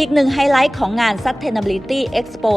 อีกหนึ่งไฮไลท์ของงาน Sustainability Expo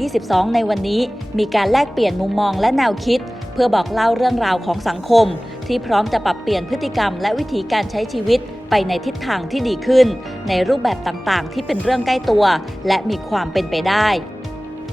2022 ในวันนี้ มีการแลกเปลี่ยนมุมมองและแนวคิด เพื่อบอกเล่าเรื่องราวของสังคม ที่พร้อมจะปรับเปลี่ยนพฤติกรรมและวิธีการใช้ชีวิตไปในทิศทางที่ดีขึ้น ในรูปแบบต่างๆ ที่เป็นเรื่องใกล้ตัว และมีความเป็นไปได้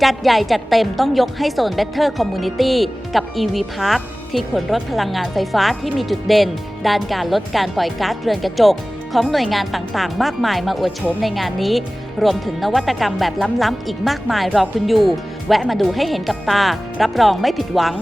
จัดใหญ่จัดเต็มต้องยกให้โซน Better Community กับ EV Park ที่ขนรถพลังงานไฟฟ้าที่มีจุดเด่น ด้านการลดการปล่อยก๊าซเรือนกระจก ของหน่วยงานต่างๆ มากมายมาอวดโฉมในงานนี้ รวมถึงนวัตกรรมแบบล้ำๆอีกมากมายรอคุณอยู่ แวะมาดูให้เห็นกับตา รับรองไม่ผิดหวัง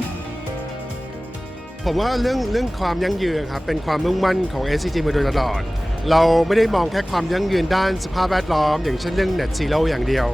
ผมว่าเรื่องเรื่องความยั่งยืนครับเป็นความมุ่งมั่นของ SCG มาโดยตลอด เราไม่ได้มองแค่ความยั่งยืนด้านสภาพแวดล้อม อย่างเช่นเรื่อง net zero อย่างเดียว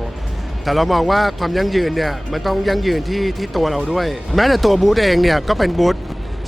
แต่เรามองว่าความยั่งยืนเนี่ยมันต้องยั่งยืนที่ที่ตัวเราด้วย แม้แต่ตัวบูธเองเนี่ยก็เป็นบูธ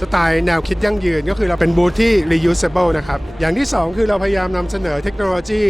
สไตล์แนวคิดยั่งยืนก็คือเราเป็นบูธที่ reusable นะครับ อย่างที่สองคือเราพยายามนำเสนอเทคโนโลยี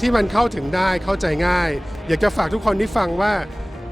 ที่มันเข้าถึงได้เข้าใจง่าย อยากจะฝากทุกคนที่ฟังว่า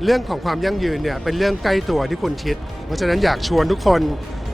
เรื่องของความยั่งยืนเนี่ยเป็นเรื่องใกล้ตัวที่คุณคิด เพราะฉะนั้นอยากชวนทุกคน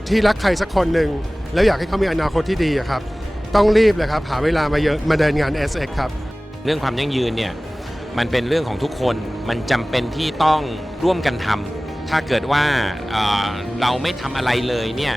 ที่รักใครสักคนหนึ่งแล้วอยากให้เขามีอนาคตที่ดีครับ ต้องรีบเลยครับหาเวลามาเยอะมาเดินงาน SX ครับ เรื่องความยั่งยืนเนี่ยมันเป็นเรื่องของทุกคนมันจำเป็นที่ต้องร่วมกันทำถ้าเกิดว่าเเราไม่ทำอะไรเลยเนี่ย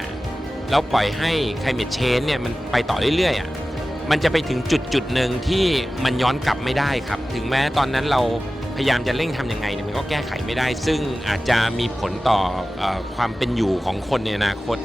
แล้วปล่อยให้ climate change เนี่ยมันไปต่อเรื่อยๆอะมันจะไปถึงจุดจุดหนึ่งที่มันย้อนกลับไม่ได้ครับ ถึงแม้ตอนนั้นเราพยายามจะเร่งทำยังไงเนี่ยมันก็แก้ไขไม่ได้ ซึ่งอาจจะมีผลต่อออความเป็นอยู่ของคนในอนาคต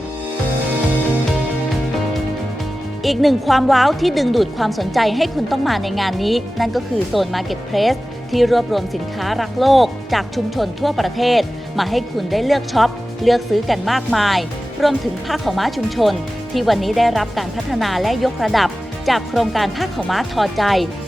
อีกหนึ่งความว้าวที่ดึงดูดความสนใจให้คุณต้องมาในงานนี้ นั่นก็คือโซน Marketplace ที่รวบรวมสินค้ารักโลก จากชุมชนทั่วประเทศ มาให้คุณได้เลือกช็อป เลือกซื้อกันมากมาย รวมถึงผ้าขาวม้าชุมชน ที่วันนี้ได้รับการพัฒนาและยกระดับ จากโครงการผ้าขาวม้าทอใจ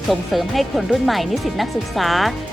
ส่งเสริมให้คนรุ่นใหม่นิสิตนักศึกษา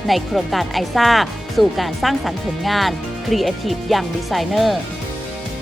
ในโครงการไอซ่าสู่การสร้างสรรค์ผลงาน Creative Young Designer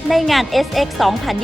ในงาน SX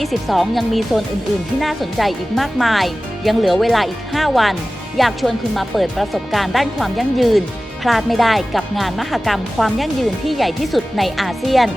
2022 ยังมีโซนอื่น ๆ ที่น่าสนใจอีกมากมาย ยังเหลือเวลาอีก 5 วัน อยากชวนคุณมาเปิดประสบการณ์ด้านความยั่งยืน พลาดไม่ได้กับงานมหกรรมความยั่งยืนที่ใหญ่ที่สุดในอาเซียน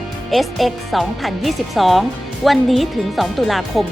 SX 2022 วันนี้ถึง 2 ตุลาคม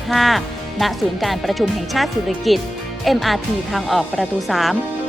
2565 ณ ศูนย์การประชุมแห่งชาติสิริกิติ์ MRT ทางออกประตู 3